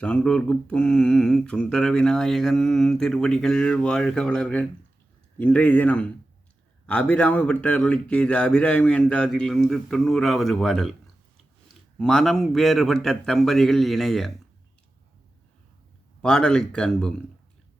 சான்றோர் குப்பும் சுந்தர விநாயகன் திருவடிகள் வாழ்க வளர்க. இன்றைய தினம் அபிராம பட்டர்களுக்கு செய்த அபிராமி அந்தாதிலிருந்து தொண்ணூறாவது பாடல். மனம் வேறுபட்ட தம்பதிகள் இணைய. பாடலுக்கு அன்பும்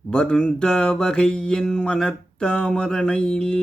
வருந்த வகையின் மனத்தாமரணையில்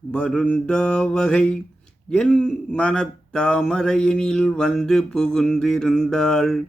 வருந்த வகை என் மனத்தாமரையினில் வந்து புகுந்திருந்தாள்.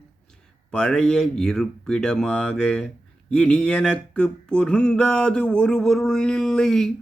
பழைய இருப்பிடமாக இனி எனக்கு பொருந்தாது ஒரு பொருள் இல்லை.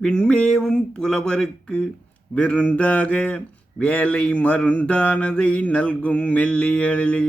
விண்மேவும் புலவருக்கு விருந்தாக வேலை மருந்தானதை நல்கும் மெல்லியலே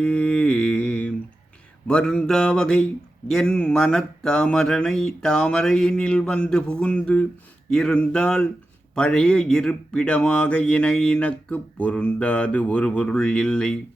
வருந்தா வகை என் மனத்தாமரனை தாமரையினில் வந்து புகுந்து இருந்தால் பழைய இருப்பிடமாக இன இனக்கு பொருந்தாது ஒரு பொருள் இல்லை.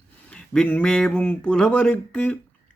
விண்மேவும் புலவருக்கு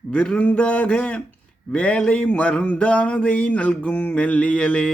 விருந்தாக வேலை மருந்தானதை நல்கும் மெல்லியலே.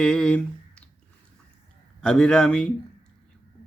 அபிராமி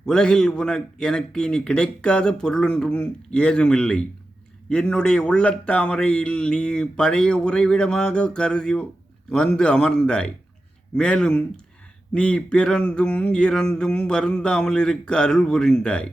உலகில் உனக் எனக்கு இனி கிடைக்காத பொருளொன்றும் ஏதுமில்லை. என்னுடைய உள்ளத்தாமரையில் நீ பழைய உறைவிடமாக கருதி வந்து அமர்ந்தாய். மேலும் நீ பிறந்தும் இறந்தும் வருந்தாமல் இருக்க அருள் புரிந்தாய்.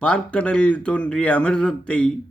பார்க்கடலில் தோன்றிய அமிர்தத்தை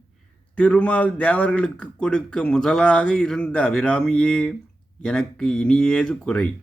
திருமால் தேவர்களுக்கு கொடுக்க முதலாக இருந்த அபிராமியே எனக்கு இனியேது குறை.